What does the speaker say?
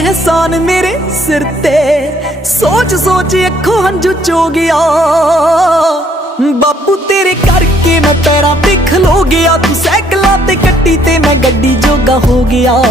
ਇਹਸਾਨ ਮੇਰੇ ਸਿਰ ਤੇ। ਸੋਚ ਸੋਚ ਅੱਖੋਂ ਹੰਝੂ ਚੋ ਗਿਆ। ਬਾਪੂ ਤੇਰੇ ਕਰਕੇ ਮੈਂ ਪੈਰਾਂ ਤੇ ਖਲੋ ਗਿਆ। ਤੂੰ ਸਾਈਕਲਾਂ ਤੇ ਕੱਟੀ ਤੇ ਮੈਂ ਗੱਡੀ ਜੋਗਾ ਹੋ ਗਿਆ।